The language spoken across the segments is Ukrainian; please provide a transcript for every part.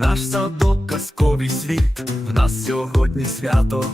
Наш садок казковий світ, в нас сьогодні свято,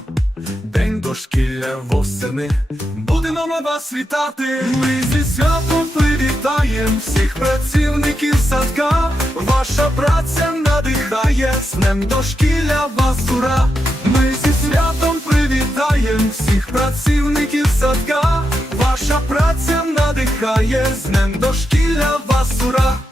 День дошкілля восени. Будемо ми вас вітати. Ми зі святом привітаєм всіх працівників садка. Ваша праця надихає, з днем дошкілля вас ура. Ми зі святом привітаєм всіх працівників садка. Ваша праця надихає, з днем дошкілля вас ура.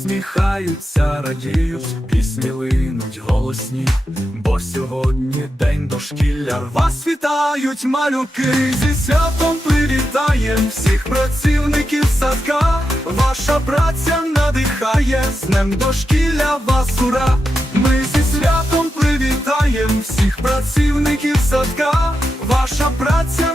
Всі всміхаються, радіють, пісні линуть голосні, бо сьогодні день дошкілля. Вас вітають малюки, зі святом привітаєм всіх працівників садка. Ваша праця надихає, з днем дошкілля вас ура. Ми зі святом привітаєм всіх працівників садка. Ваша праця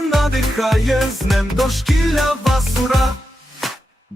надихає, з днем дошкілля вас ура.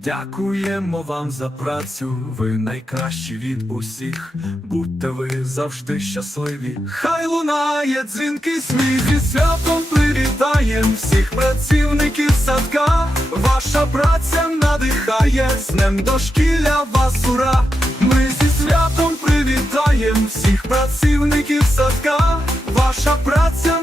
Дякуємо вам за працю, ви найкращі від усіх. Будьте ви завжди щасливі. Хай лунає дзвінки сміх зі святом привітаєм всіх працівників садка. Ваша праця надихає, з днем дошкілля вас ура. Ми зі святом привітаєм всіх працівників садка. Ваша праця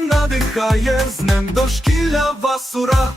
надихає, з днем дошкілля вас ура.